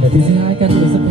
Ada di sini akan disebut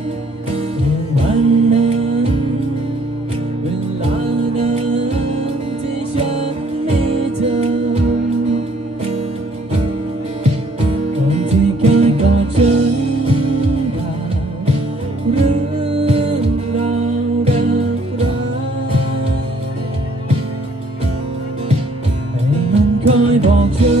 保持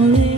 only